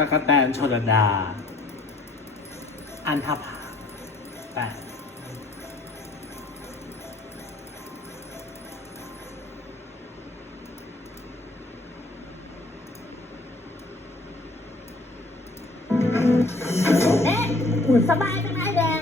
ตะกะแตนชลดา อันทภาแปดเอ๊ะสบายจังนายแดง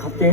ครับเจ๊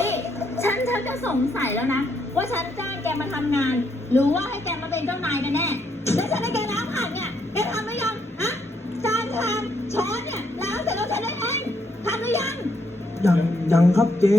นี่ฉันฉันจะสงสัยแล้วนะ ว่าฉันจ้างแกมาทำงาน หรือว่าให้แกมาเป็นเจ้านายกันแน่ แล้วฉันให้แกล้างผักเนี่ย แกทำหรือยังอะจาน ชามช้อนเนี่ยล้างเสร็จแล้วฉันได้เองทำหรือยัง ยังยังครับเจ๊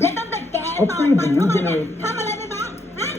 และตั้งแต่แกเอาตอปืนนปันเข้ามาผมยิงเนี่ยเลยทำอะไรไปบ้างฮะ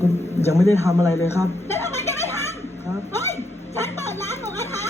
ก็ยังไม่ได้ทำอะไรเลยครับ แล้วทำไมแกไม่ทครับำเฮ้ยฉันเปิดร้านหมูกระทะ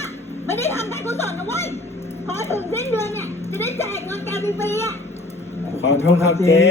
ไม่ได้ทำการกุศลนะเว้ยพอถึงสิ้นเดือนเนี่ยจะได้แจกเงินแกฟรีๆอะขอโทษครับเจ๊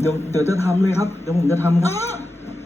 เดี๋ยวเดี๋ยวจะทำเลยครับ เดี๋ยวผมจะทำคเอรับ อ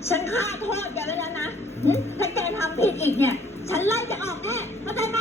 ฉันฆ่าโทษแกไว้แล้วนะหึถ้าแกทำผิดอีกเนี่ย ฉันไล่จะออกแน่เข้าใจไหม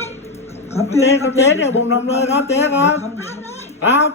ครับเจ๊ครับเจ๊เดี๋ยวผมทำเลยครับเจ๊ครับ ทำทำเลยครับ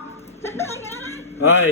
ฉันเตือนแกแล้วนะเฮ้ย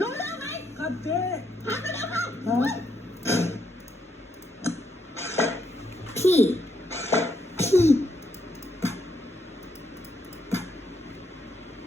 รู้เรื่องไหมครับเจ๊ทำไปแล้วเข้าครับพี่ พี่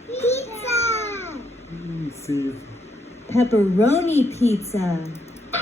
Pizza! ซื้อ pepperoni pizza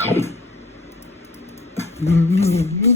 pink pigs ไม่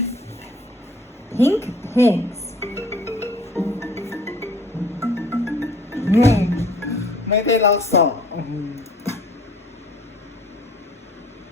ได้เราสอบ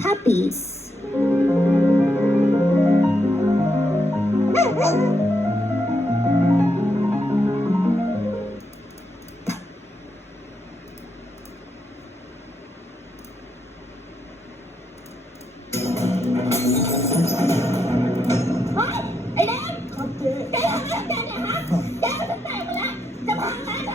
puppies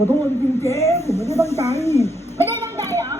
ขอโทษจริงๆเจ๊ผมไม่ได้ตั้งใจ ไม่ได้ตั้งใจเหรอ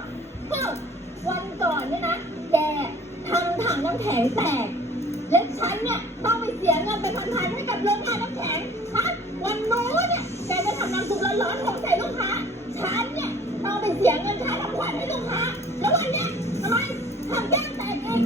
เฮ้ยวันก่อนเนี่ยนะ แกทำถังน้ำแข็งแตก และฉันเนี่ยต้องไปเสียเงินไปพันๆให้กับโรงงานน้ำแข็งฮะวันโน้นเนี่ยแกไปทำน้ำซุปร้อนๆของใส่ลูกค้า ฉันเนี่ยต้องไปเสียเงินค่าทำขวัญให้ลูกค้า แล้ววันเนี้ยทำไมทำแก้มแตกเอง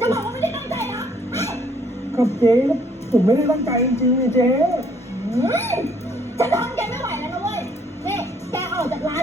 จะบอกว่าไม่ได้ตั้งใจเหรอฮะครับเจ๊ครับผมไม่ได้ตั้งใจจริงๆเนี่ยเจ๊อื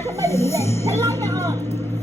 ฉันไปอย่างนี้เลยฉันไล่แกออก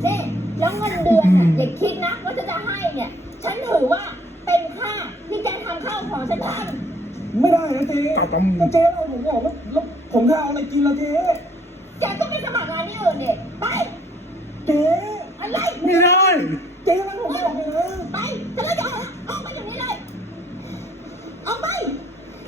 นี่แล้วเงินเดือนน่ะอย่าคิดนะว่าฉันจะให้เนี่ย ฉันถือว่าเป็นค่าที่แกทำข้าวของฉันทไม่ได้นะเจ๊ก็เจ๊เอาผมบอกว่าแล้วผมจะเอาอะไรกินล่ะเจ๊ำแกก็ไปสมัครงานที่อื่นเนี่ยไป เจ๊อะไร ไม่ได้ เจ๊แล้วผมไม่ออกไปเลยไปฉันไล่แกออกแล้วออกไปอย่างนี้เลยออกไป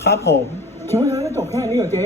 ครับผม คิดว่าจะจบแค่นี้เหรอเจ๊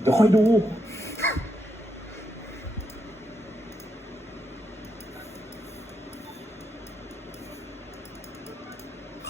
เดี๋ยวคอยดู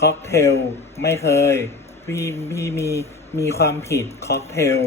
ค็อกเทลไม่เคย พี่พี่มีมีความผิดค็อกเทล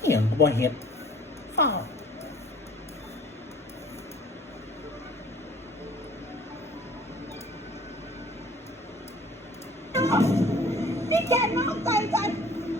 เหียงกูบ่เฮ็ดฝ้าว นี่แกนอกใจฉัน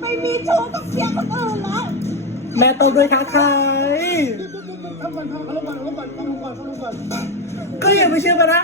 ไปมีชู้กับเสียคนอื่นเหรอแม่โตด้วยค่ะใครทำก่อนทำก่อนทำก่อนทำก่อนทำก่อนทำก่อนก็อย่าไปเชื่อมันนะ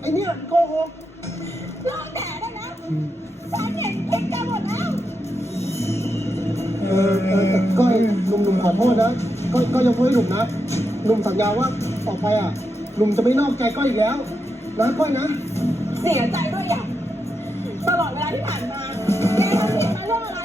ไอ้เนี่ยโกหกรอแดดแล้วนะฉันเห็นคลิปแกหมดแล้วเออเออก้อยหนุ่มหนุ่มขอโทษนะก้อยก้อยยกโทษให้หนุ่มนะหนุ่มสัญญาว่าต่อไปอะหนุ่มจะไม่นอกใจก้อยอีกแล้วนะก้อยนะ เสียใจด้วยอย่าง ตลอดเวลาที่ผ่านมาแกทำผิดมาเรื่องอะไร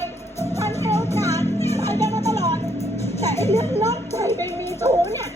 ทันให้โอกาสที่ผ่านแกมาตลอด แต่ไอ้เรื่องนอกใจไปมีชู้เนี่ย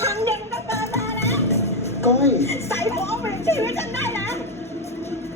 ครั้งเดียวมันก็เกินตาแล้วก้อยใส่หัวเอาเปลี่ยนชีวิตฉันได้แล้ว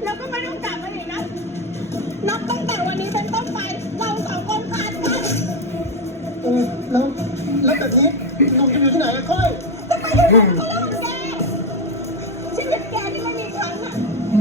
แล้วก็ไม่ต้องกลับมาอีกนะนับตั้งแต่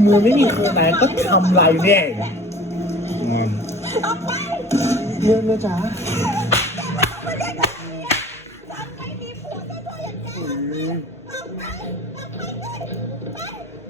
ือไม่มีคือแมนก็ทำไรเนี่ยเนื้อเนื้อจ๋า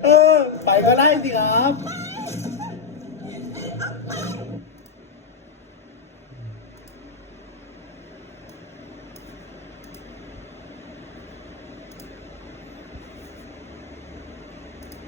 เออ ไปก็ได้สิครับ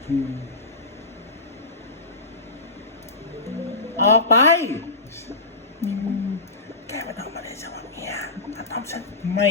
อืม ออกไปอืมแกไม่ต้องมาเรียกฉันว่าเมียอะตอมฉันไม่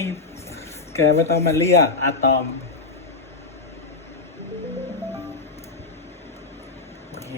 แกไม่ต้องมาเรียกอะตอมโอเค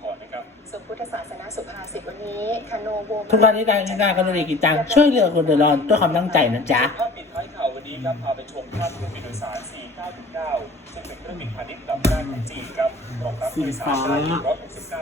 ขอนะครับสุพุทธศาสนาสุภาษิตวันนี้คาโนโบทุกวันนี้การงานก็เลยกิจจัง ช่วยเหลือคนเดือดร้อนด้วยความตั้งใจนะจ๊ะ ครับพาไปชมภาพเครื่องบินโดยสาร 4919 ซึ่งเป็นเครื่องบินพาณิชย์ลำแรกของจีนครับรองรับผู้โดยสารได้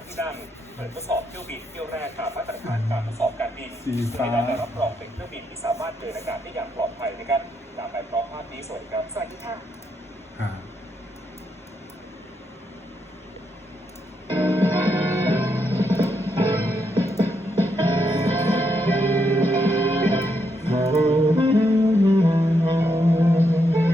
169ที่นั่งเปิดทดสอบเที่ยวบินเที่ยวแรกตามมาตรฐานการทดสอบการบินสีเพื่อฟ้าให้ได้ใบรับรองเป็นเครื่องบินที่สามารถเดินอากาศได้อย่างปลอดภัยนะครับตามไปพร้อมภาพนี้สวัสดีครับสวัสดีค่ะ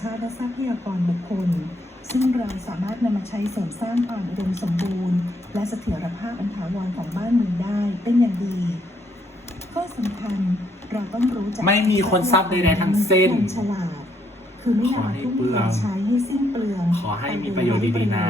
ชาติและทรัพยากรบุคคล ซึ่งเราสามารถนำมาใช้เสริมสร้างความอุดมสมบูรณ์ และเสถียรภาพอันถาวรของบ้านเมืองได้เป็นอย่างดีข้อสำคัญเราต้องรู้จักไม่มีคนทรัพย์ใดๆทั้งสิ้นอย่างฉลาดคือไม่ขออาจให้ทุ่มเปลืเทองใช้ให้สิ้นเปลืองขอให้มีประโยชน์ดีๆนะ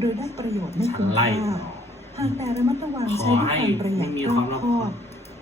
โดยได้ประโยชน์ไม่ฉันคุ้มไล่ค่าหากแต่ระมัดระวังขใช้อด้วยให้ความประหยัไม่ดมีรคอวามบรอบคอบ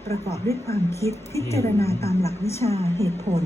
ประกอบด้วยความคิดพิจารณาตามหลักวิชาเหตุผล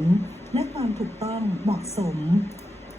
และความถูกต้องเหมาะสม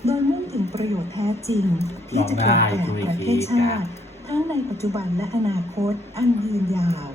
โดยมุ่งถึงประโยชน์แท้จริง ที่จะเกิดแก่ประเทศชาติ ทั้งในปัจจุบันและอนาคตอันยืนยาว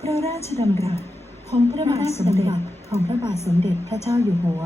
พระราชดำรัสของพระบาทสมเด็จของพระบาทสมเด็จพระเจ้าอยู่หัว